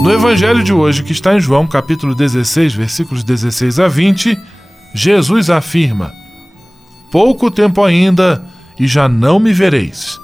No Evangelho de hoje, que está em João, capítulo 16, versículos 16 a 20, Jesus afirma: Pouco tempo ainda e já não me vereis.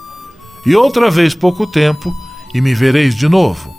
E outra vez pouco tempo, e me vereis de novo.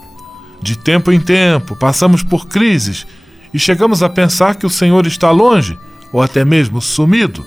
De tempo em tempo, passamos por crises e chegamos a pensar que o Senhor está longe, ou até mesmo sumido.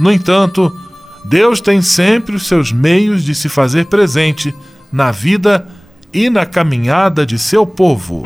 No entanto, Deus tem sempre os seus meios de se fazer presente na vida e na caminhada de seu povo.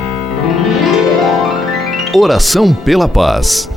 Oração pela paz.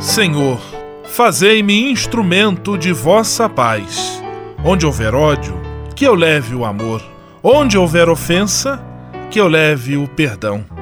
Senhor, fazei-me instrumento de vossa paz. Onde houver ódio, que eu leve o amor. Onde houver ofensa, que eu leve o perdão.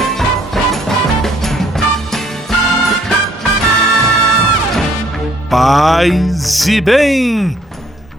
Paz e bem!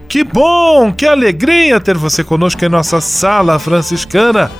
Que bom, que alegria ter você conosco em nossa Sala Franciscana,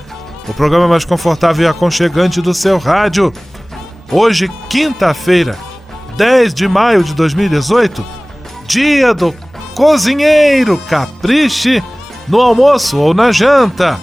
o programa mais confortável e aconchegante do seu rádio. Hoje, quinta-feira, 10 de maio de 2018, dia do cozinheiro, capriche no almoço ou na janta.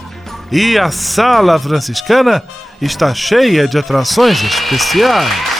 E a sala franciscana está cheia de atrações especiais.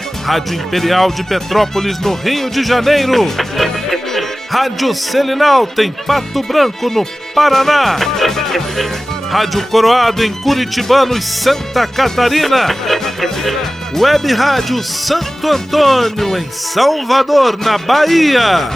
Rádio Imperial de Petrópolis no Rio de Janeiro. Rádio Selinalta em Pato Branco no Paraná. Rádio Coroado em Curitibanos, Santa Catarina. Web Rádio Santo Antônio, em Salvador, na Bahia.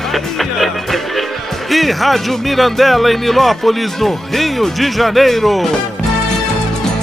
E Rádio Mirandela, em Nilópolis, no Rio de Janeiro.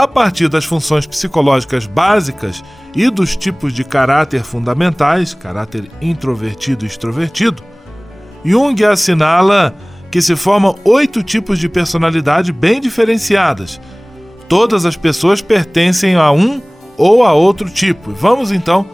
A partir das funções psicológicas básicas e dos tipos de caráter fundamentais, caráter introvertido e extrovertido, Jung assinala que se formam oito tipos de personalidade bem diferenciadas. Todas as pessoas pertencem a um ou a outro tipo. Vamos então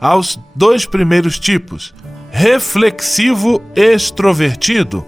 aos dois primeiros tipos. Reflexivo extrovertido.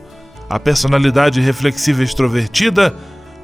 A personalidade reflexiva extrovertida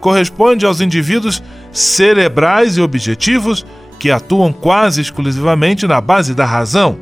corresponde aos indivíduos cerebrais e objetivos que atuam quase exclusivamente na base da razão.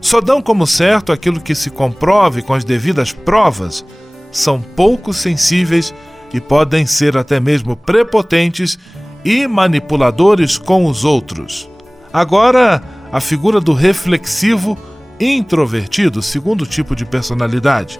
Só dão como certo aquilo que se comprove com as devidas provas. São pouco sensíveis e podem ser até mesmo prepotentes e manipuladores com os outros. Agora, a figura do reflexivo introvertido, segundo tipo de personalidade.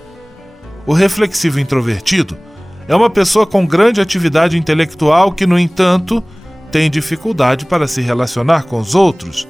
O reflexivo introvertido é uma pessoa com grande atividade intelectual que, no entanto, tem dificuldade para se relacionar com os outros.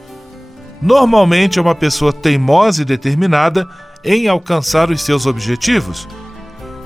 Normalmente é uma pessoa teimosa e determinada em alcançar os seus objetivos.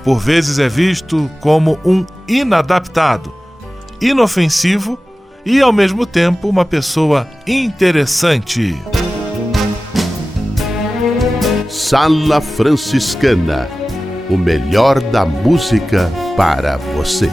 Por vezes é visto como um inadaptado, inofensivo e, ao mesmo tempo, uma pessoa interessante. Sala Franciscana o melhor da música para você.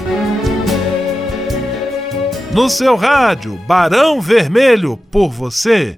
No seu rádio, Barão Vermelho por você.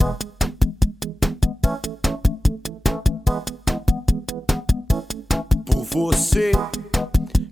Por você,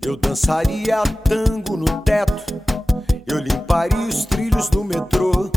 eu dançaria tango no teto, eu limparia os trilhos do metrô,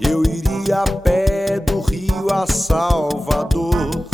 eu iria a pé do Rio a Salvador.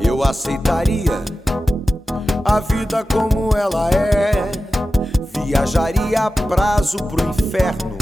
Eu aceitaria a vida como ela é. Viajaria a prazo pro inferno.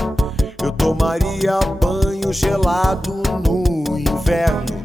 Eu tomaria banho gelado no inverno.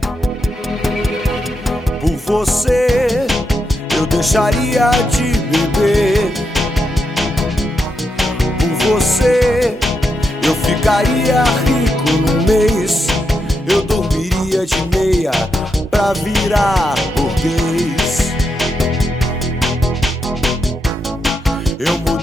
Por você, eu deixaria de beber. Por você, eu ficaria rico no mês. Eu dormiria de meia pra virar burguês.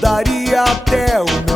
Eu mudaria até o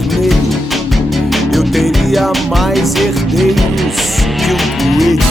vermelho. Eu teria mais herdeiros que um coelho.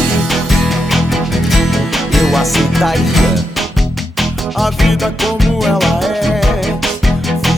Eu aceitaria a vida como ela é.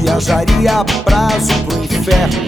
Viajaria a prazo pro inferno.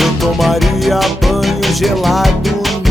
Eu tomaria banho gelado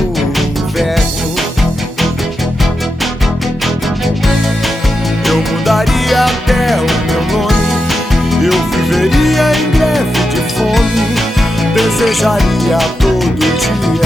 Desejaria todo dia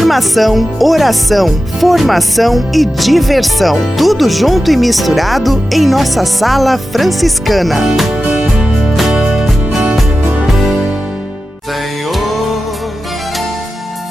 Informação, oração, formação e diversão. Tudo junto e misturado em nossa sala franciscana. Senhor,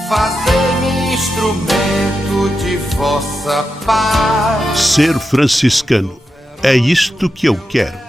fazei-me instrumento de vossa paz. Ser franciscano. É isto que eu quero.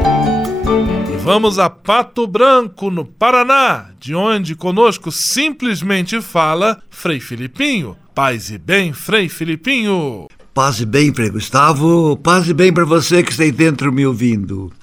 Vamos a Pato Branco, no Paraná, de onde conosco simplesmente fala Frei Filipinho. Paz e bem, Frei Filipinho. Paz e bem, Frei Gustavo. Paz e bem para você que está aí dentro me ouvindo.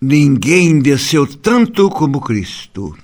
Ninguém desceu tanto como Cristo.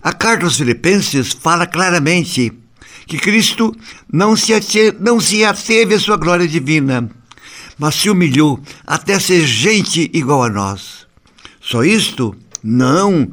A carta aos Filipenses fala claramente que Cristo não se, ate, não se ateve à sua glória divina, mas se humilhou até ser gente igual a nós. Só isto? Não.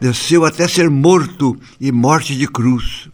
Desceu até ser morto e morte de cruz.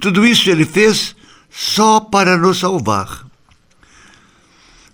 Tudo isso ele fez só para nos salvar.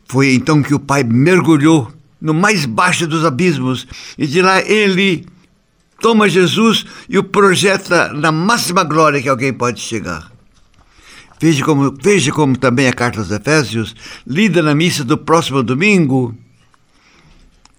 Foi então que o Pai mergulhou no mais baixo dos abismos e de lá ele toma Jesus e o projeta na máxima glória que alguém pode chegar. Veja como, veja como também a carta aos Efésios, lida na missa do próximo domingo,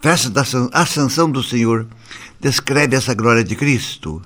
festa da Ascensão do Senhor, descreve essa glória de Cristo.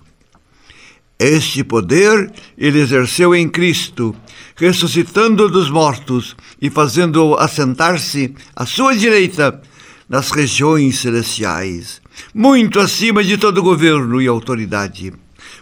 Este poder ele exerceu em Cristo, ressuscitando dos mortos e fazendo-o assentar-se à sua direita nas regiões celestiais, muito acima de todo governo e autoridade,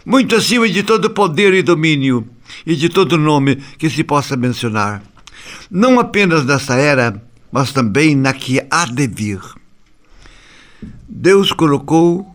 muito acima de todo poder e domínio e de todo nome que se possa mencionar, não apenas nesta era, mas também na que há de vir. Deus colocou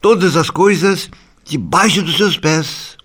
todas as coisas debaixo dos seus pés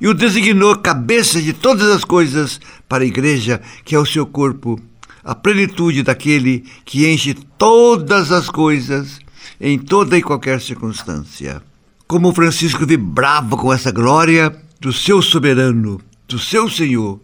e o designou cabeça de todas as coisas para a igreja, que é o seu corpo, a plenitude daquele que enche todas as coisas em toda e qualquer circunstância. Como Francisco vibrava com essa glória do seu soberano, do seu Senhor.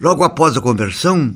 Logo após a conversão,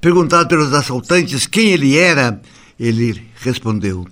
perguntado pelos assaltantes quem ele era, ele respondeu: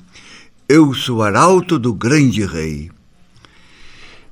Eu sou arauto do grande rei.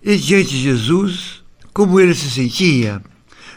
E diante de Jesus, como ele se sentia?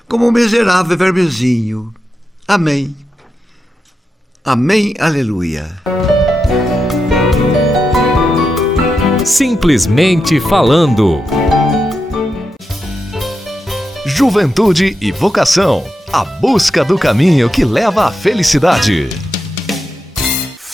Como um miserável vermezinho. Amém. Amém, aleluia. Simplesmente falando. Juventude e vocação. A busca do caminho que leva à felicidade.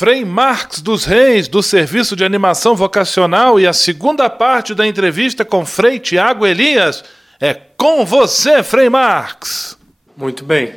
Frei Marx dos Reis, do Serviço de Animação Vocacional, e a segunda parte da entrevista com Frei Tiago Elias. É com você, Frei Marx! Muito bem.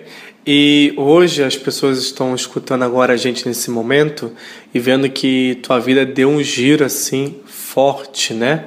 E hoje as pessoas estão escutando agora a gente nesse momento e vendo que tua vida deu um giro assim forte, né?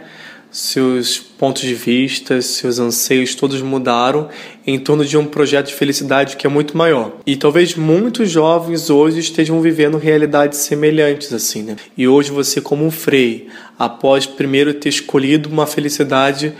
seus pontos de vista, seus anseios todos mudaram em torno de um projeto de felicidade que é muito maior. E talvez muitos jovens hoje estejam vivendo realidades semelhantes assim, né? E hoje você como um frei, após primeiro ter escolhido uma felicidade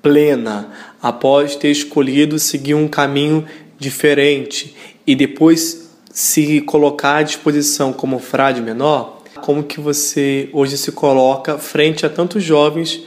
plena, após ter escolhido seguir um caminho diferente e depois se colocar à disposição como frade menor, como que você hoje se coloca frente a tantos jovens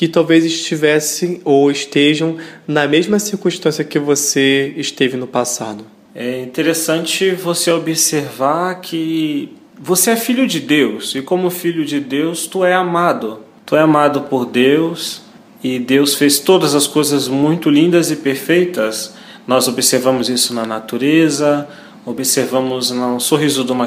que talvez estivessem ou estejam na mesma circunstância que você esteve no passado. É interessante você observar que você é filho de Deus e como filho de Deus tu é amado. Tu é amado por Deus e Deus fez todas as coisas muito lindas e perfeitas. Nós observamos isso na natureza, observamos no sorriso de uma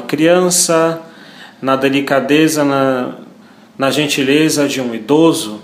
criança, na delicadeza, na, na gentileza de um idoso.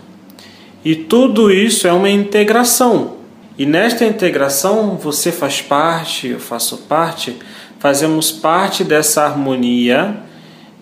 E tudo isso é uma integração. E nesta integração você faz parte, eu faço parte, fazemos parte dessa harmonia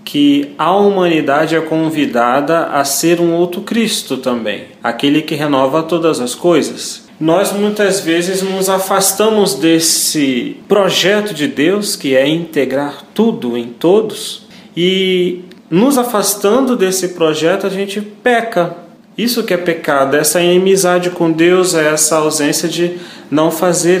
que a humanidade é convidada a ser um outro Cristo também, aquele que renova todas as coisas. Nós muitas vezes nos afastamos desse projeto de Deus que é integrar tudo em todos e nos afastando desse projeto a gente peca, isso que é pecado, essa inimizade com Deus, é essa ausência de não fazer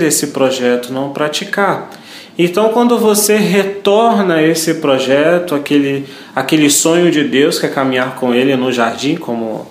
esse projeto, não praticar. Então, quando você retorna esse projeto, aquele, aquele sonho de Deus que é caminhar com Ele no jardim, como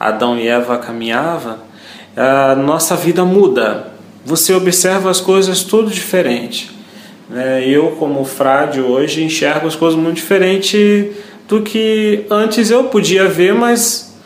Adão e Eva caminhavam, a nossa vida muda. Você observa as coisas tudo diferente. Né? Eu, como frade hoje, enxergo as coisas muito diferente do que antes eu podia ver, mas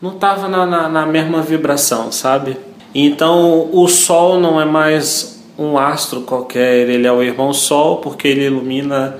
não estava na, na, na, mesma vibração, sabe? Então o Sol não é mais um astro qualquer, ele é o irmão Sol porque ele ilumina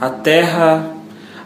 a Terra.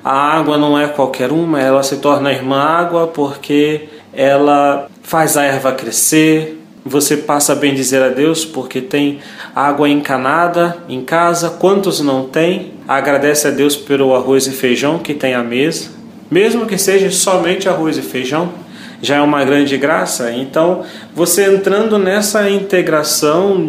A água não é qualquer uma, ela se torna irmã água porque ela faz a erva crescer. Você passa a bem dizer a Deus porque tem água encanada em casa. Quantos não tem? Agradece a Deus pelo arroz e feijão que tem à mesa, mesmo que seja somente arroz e feijão já é uma grande graça. Então, você entrando nessa integração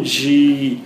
de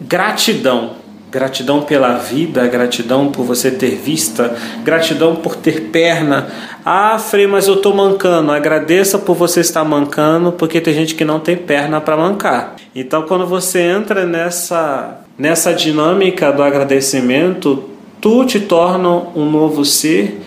gratidão, gratidão pela vida, gratidão por você ter vista, gratidão por ter perna. Ah, Frei, mas eu estou mancando. Agradeça por você estar mancando, porque tem gente que não tem perna para mancar. Então, quando você entra nessa nessa dinâmica do agradecimento, tu te torna um novo ser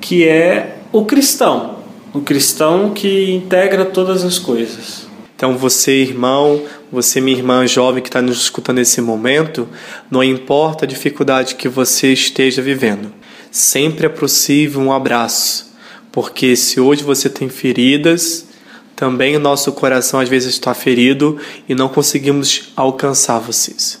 que é o cristão o cristão que integra todas as coisas. Então, você, irmão, você, minha irmã jovem que está nos escutando nesse momento, não importa a dificuldade que você esteja vivendo, sempre é possível um abraço, porque se hoje você tem feridas, também o nosso coração às vezes está ferido e não conseguimos alcançar vocês.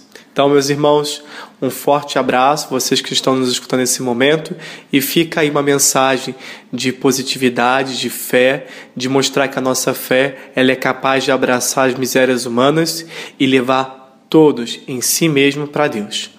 Então, meus irmãos, um forte abraço, vocês que estão nos escutando nesse momento, e fica aí uma mensagem de positividade, de fé, de mostrar que a nossa fé ela é capaz de abraçar as misérias humanas e levar todos em si mesmo para Deus.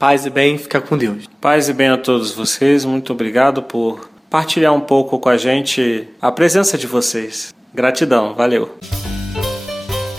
Paz e bem, fica com Deus. Paz e bem a todos vocês, muito obrigado por partilhar um pouco com a gente a presença de vocês. Gratidão, valeu.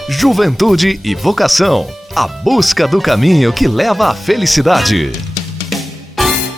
Juventude e vocação a busca do caminho que leva à felicidade.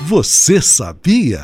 Você sabia?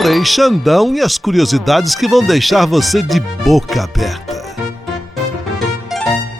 Frei Xandão e as curiosidades que vão deixar você de boca aberta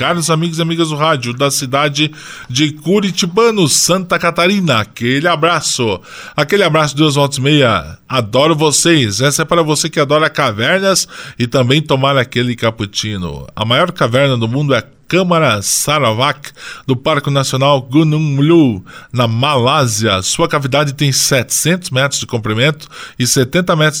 caros amigos e amigas do rádio da cidade de Curitibano, Santa Catarina. Aquele abraço. Aquele abraço, Deus Volta Meia. Adoro vocês. Essa é para você que adora cavernas e também tomar aquele cappuccino. A maior caverna do mundo é Câmara Sarawak, do Parque Nacional Gunung Mulu, na Malásia. Sua cavidade tem 700 metros de comprimento e 70 metros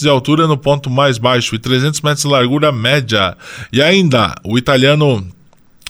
de altura no ponto mais baixo e 300 metros de largura média. E ainda, o italiano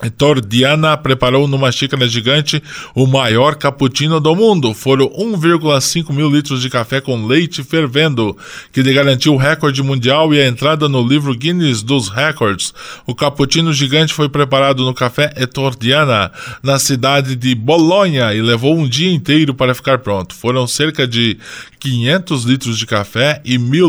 Heitor Diana preparou numa xícara gigante o maior cappuccino do mundo. Foram 1,5 mil litros de café com leite fervendo, que lhe garantiu o recorde mundial e a entrada no livro Guinness dos Records. O cappuccino gigante foi preparado no café Heitor Diana, na cidade de Bolonha, e levou um dia inteiro para ficar pronto. Foram cerca de 500 litros de café e mil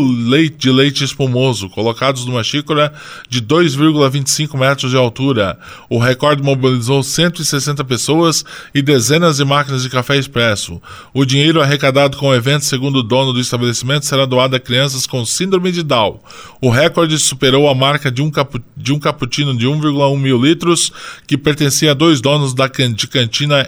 leite de leite espumoso, colocados numa xícara de 2,25 metros de altura. O recorde mobilizou 160 pessoas e dezenas de máquinas de café expresso. O dinheiro arrecadado com o evento, segundo o dono do estabelecimento, será doado a crianças com síndrome de Down. O recorde superou a marca de um, capu de um cappuccino de 1,1 mil litros, que pertencia a dois donos da can de cantina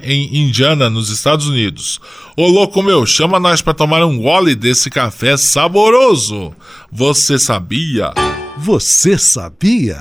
em Indiana, nos Estados Unidos. Ô louco meu, chama nós para tomar um gole desse café saboroso. Você sabia? Você sabia?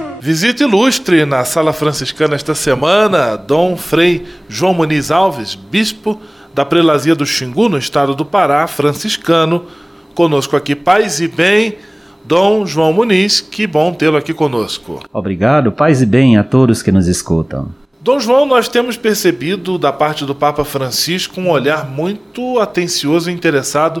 Visita ilustre na Sala Franciscana esta semana, Dom Frei João Muniz Alves, bispo da Prelazia do Xingu, no estado do Pará, franciscano. Conosco aqui, paz e bem, Dom João Muniz, que bom tê-lo aqui conosco. Obrigado, paz e bem a todos que nos escutam. Dom João, nós temos percebido da parte do Papa Francisco um olhar muito atencioso e interessado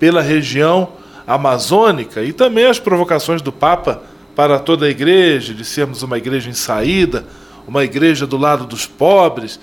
pela região amazônica e também as provocações do Papa para toda a igreja, de sermos uma igreja em saída, uma igreja do lado dos pobres.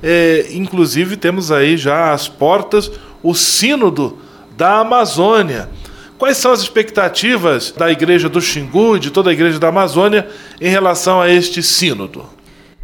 É, inclusive, temos aí já às portas o Sínodo da Amazônia. Quais são as expectativas da igreja do Xingu e de toda a igreja da Amazônia em relação a este Sínodo?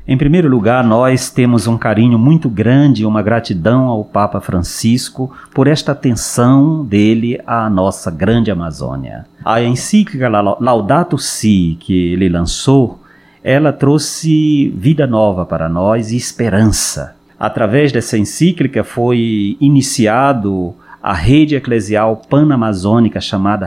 Em primeiro lugar, nós temos um carinho muito grande e uma gratidão ao Papa Francisco por esta atenção dele à nossa grande Amazônia. A encíclica Laudato Si que ele lançou, ela trouxe vida nova para nós e esperança. Através dessa encíclica foi iniciado a rede eclesial pan-amazônica chamada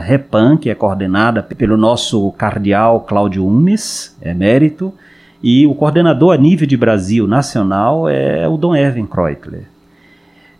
REPAN, que é coordenada pelo nosso cardeal Cláudio Umes, emérito, e o coordenador a nível de Brasil nacional é o Dom Erwin Kreutler.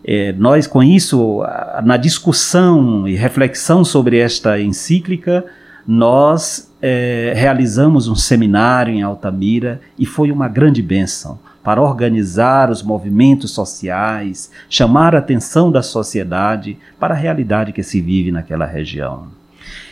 É, nós, com isso, na discussão e reflexão sobre esta encíclica, nós é, realizamos um seminário em Altamira e foi uma grande bênção para organizar os movimentos sociais, chamar a atenção da sociedade para a realidade que se vive naquela região.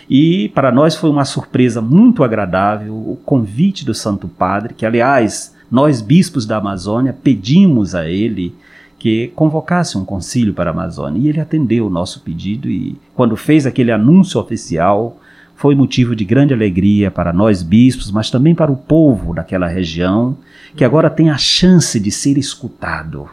E para nós foi uma surpresa muito agradável o convite do Santo Padre, que aliás, nós bispos da Amazônia pedimos a ele que convocasse um concílio para a Amazônia. E ele atendeu o nosso pedido e quando fez aquele anúncio oficial, foi motivo de grande alegria para nós bispos, mas também para o povo daquela região, que agora tem a chance de ser escutado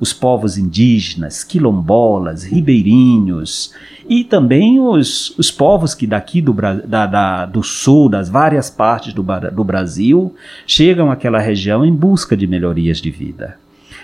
os povos indígenas, quilombolas, ribeirinhos e também os, os povos que daqui do, da, da, do sul, das várias partes do, do Brasil, chegam àquela região em busca de melhorias de vida.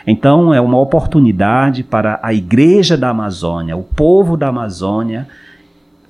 Então é uma oportunidade para a Igreja da Amazônia, o povo da Amazônia,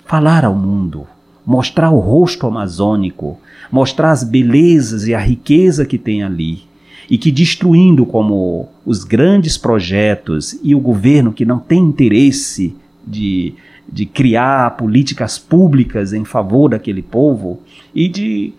falar ao mundo mostrar o rosto amazônico, mostrar as belezas e a riqueza que tem ali. E que destruindo como os grandes projetos e o governo que não tem interesse de, de criar políticas públicas em favor daquele povo e de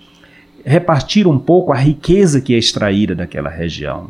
repartir um pouco a riqueza que é extraída daquela região.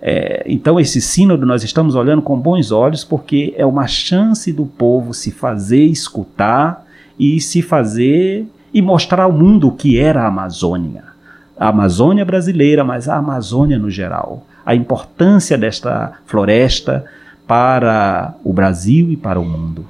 É, então, esse sínodo nós estamos olhando com bons olhos porque é uma chance do povo se fazer escutar e se fazer e mostrar ao mundo o que era a Amazônia. A Amazônia brasileira, mas a Amazônia no geral. A importância desta floresta para o Brasil e para o mundo.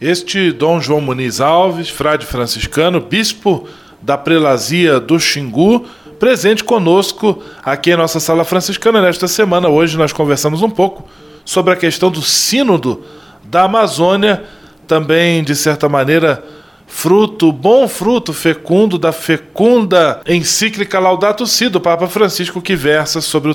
Este Dom João Muniz Alves, frade franciscano, bispo da prelazia do Xingu, presente conosco aqui em nossa sala franciscana nesta semana. Hoje nós conversamos um pouco sobre a questão do sínodo da Amazônia, também de certa maneira fruto, bom fruto fecundo da fecunda encíclica Laudato Si do Papa Francisco que versa sobre o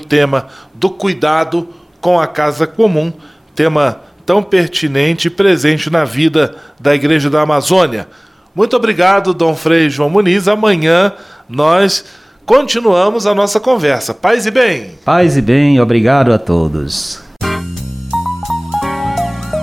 tema do cuidado com a casa comum, tema tão pertinente e presente na vida da Igreja da Amazônia. Muito obrigado, Dom Frei João Muniz. Amanhã nós continuamos a nossa conversa. Paz e bem. Paz e bem, obrigado a todos.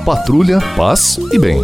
Patrulha, paz e bem.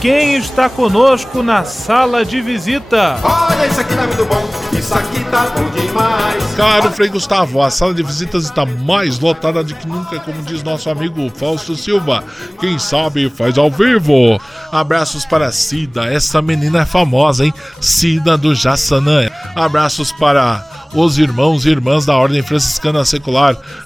quem está conosco na sala de visita? Olha, isso aqui tá muito bom, isso aqui tá bom demais. Caro Frei Gustavo, a sala de visitas está mais lotada do que nunca, como diz nosso amigo Fausto Silva. Quem sabe faz ao vivo. Abraços para Cida, essa menina é famosa, hein? Cida do Jassanã. Abraços para os irmãos e irmãs da Ordem Franciscana Secular,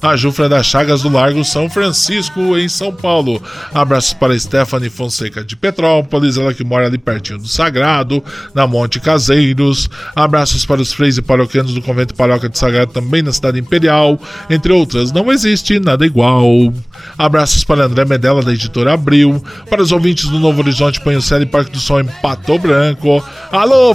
a Jufra das Chagas do Largo São Francisco, em São Paulo. Abraços para Stephanie Fonseca de Petrópolis, ela que mora ali pertinho do Sagrado, na Monte Caseiros. Abraços para os freis e paroquianos do Convento Paróquia de Sagrado, também na Cidade Imperial, entre outras. Não existe nada igual. Abraços para André Medella, da editora Abril. Para os ouvintes do Novo Horizonte, Panhucela e Parque do Sol em Pato Branco. Alô,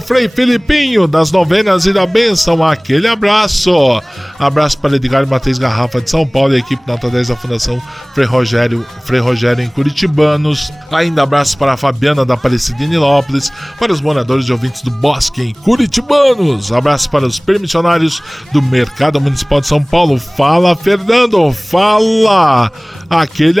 Frei Filipinho, das novenas e da bênção, aquele abraço. Abraço para Edgar Matheus Garrafa de São Paulo e a equipe nota 10 da Fundação Frei Rogério, Frei Rogério em Curitibanos. Ainda abraço para a Fabiana da Aparecida em Nilópolis, para os moradores e ouvintes do Bosque em Curitibanos. Abraço para os permissionários do Mercado Municipal de São Paulo. Fala, Fernando, fala! Aquele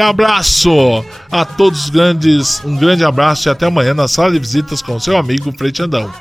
abraço a todos os grandes, um grande abraço e até amanhã na sala de visitas com seu amigo Frei Tandão.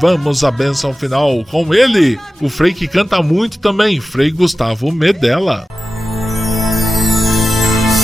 Vamos à benção final com ele, o Frei que canta muito também, Frei Gustavo Medella.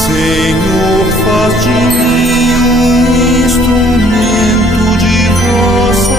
Senhor, faz de mim um instrumento de vossa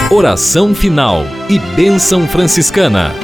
paz. Oração final e bênção franciscana.